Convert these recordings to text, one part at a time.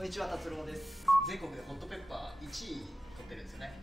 こんにちは達郎です。全国でホットペッパー1位取ってるんですよね。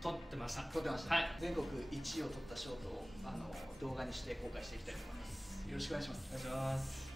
撮ってました。取ってました、はい。全国1位を取ったショートをあの動画にして公開していきたいと思います。よろしくお願いします。お願いします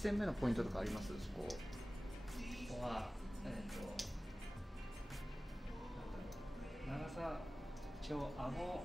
戦目のポイントとかあります？そこ。ここはえっ、と長さ一応顎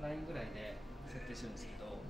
ラインぐらいで設定してるんですけど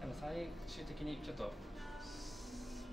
でも最終的にちょっと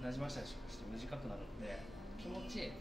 なじましたりして短くなるので気持ち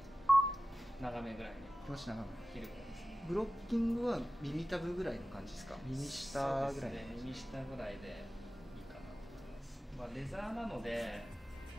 長めぐらいに気持ち長め。切るぐらいです。ブロッキングは耳たぶぐらいの感じですか？耳下ぐらいね。耳下ぐらいでいいかなと思います、まあ、レザーなので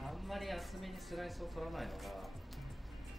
あんまり厚めにスライスを取らないのが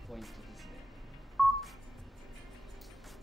ポイントですね。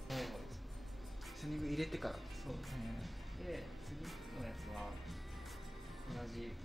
そうですセニグ入れてからそうですで次のやつは同じ位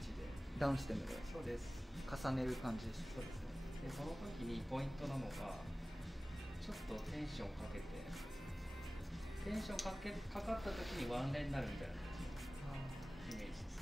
置で。ダウンステムでそうです。重ねる感じです。そうですね。でその時にポイントなのがちょっとテンションかけてテンションかけかかった時にワンレンになるみたいなイメージです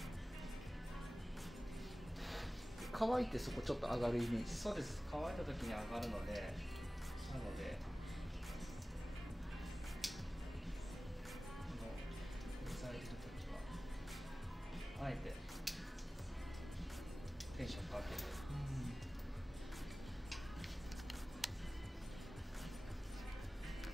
乾いてそこちょっと上がるイメージそうです。乾いた時に上がるので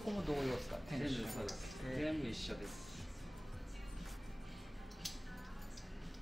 そこも同様ですか？テンションそうです。えー全部一緒です。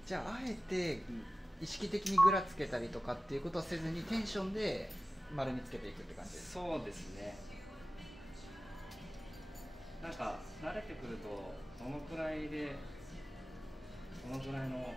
じゃああえて意識的にグラつけたりとかっていうことはせずにテンションで丸みつけていくって感じですそうですね。なんか慣れてくるとどのくらいでどのくらいの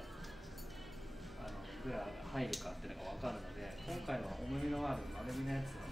あのグラが入るかっていうのが分かるので今回は重みのある丸みのやつな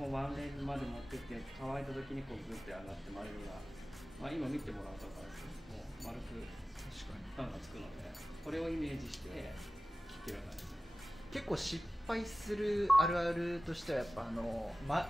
ので基本ワンレンまで持ってって乾いた時にこうグッて上がって丸みが、まあ、今見てもらうと分かるんですけどもう丸く確かにパンがつくのでこれをイメージして切ってるわけですね結構失敗するあるあるとしてはやっぱあの、ま、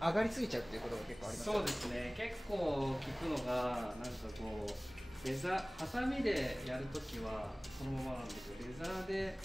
上がりすぎちゃうっていうことが結構ありますそうですね。結構聞くのがなんかこうレザーハサミでやるときはそのままなんだけどレザーで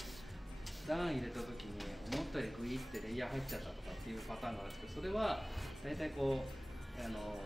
段入れたときに思ったよりグイってレイヤー入っちゃったとかっていうパターンがあるんですけどそれは大体こうあの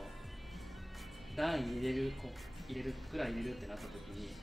段入れるこう入れるくらい入れるってなったときに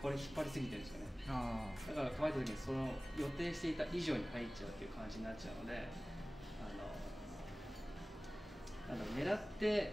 これ引っ張りすぎてるんですよね。あだから乾いた時にその予定していた以上に入っちゃうっていう感じになっちゃうのであの狙って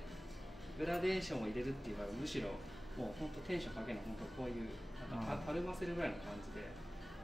グラデーションを入れるっていう場合はむしろもう本当テンションかけない本当こういうなんかたるませるぐらいの感じで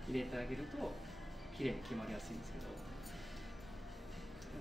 入れてあげると綺麗に決まりやすいんですけど。で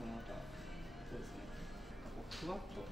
もなんかそうですね。なんかこうふわっと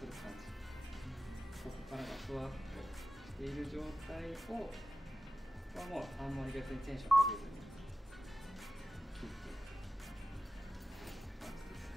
する感じここからがふわっとしている状態をはもうあんまり逆にテンションかけずに切っていく感じです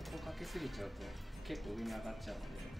ここかけすぎちゃうと結構上に上がっちゃうので。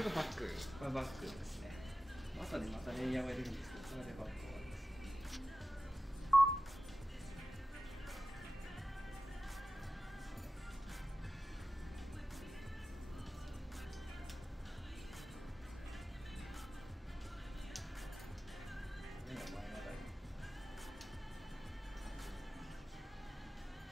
れがバックこれバックですね後でまたレイヤーを入れるんですけどそれでバック終わりです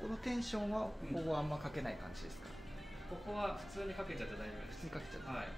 このテンションはここはあんまかけない感じですか、ここは普通にかけちゃって大丈夫です普通にかけちゃってはい。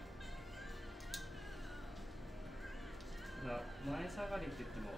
前下がりって言っても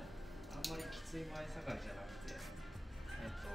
あんまりきつい前下がりじゃなくてえっと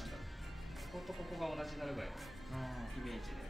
なんだこことここが同じになるぐらいのイメージで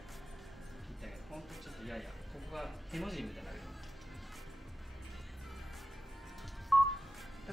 切ったけどほんとちょっとややここがへの字みたいになるよ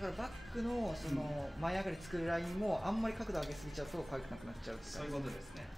からバックのその前上がり作るラインもあんまり角度上げすぎちゃうと可愛くなくなっちゃうそういうことですね。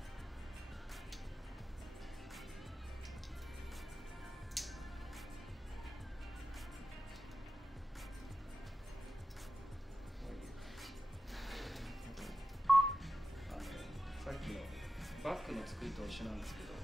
バッグの作りと一緒なんですけど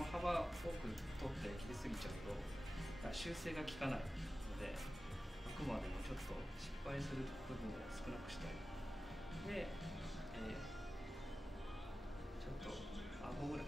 この幅多く取って切りすぎちゃうとあ修正が効かないので敗する部分を少なくしたい。で、えーちょっと顎ぐらい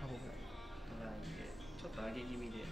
顎ぐらいのラインでちょっと上げ気味で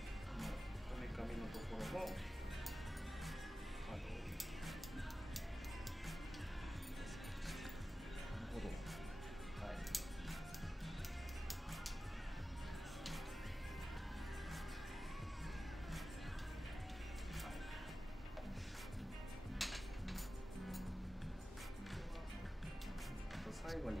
最後に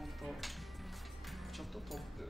本当ちょっとトップ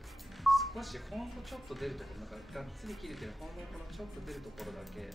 少しほんとちょっと出るところだからがっつり切れてるほんのこのちょっと出るところだけ落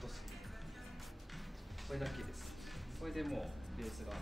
とす。これだけです。これでもうベースが